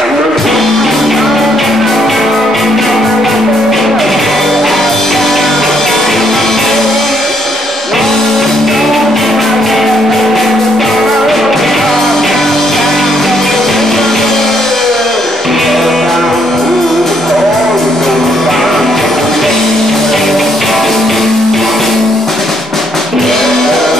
Cuando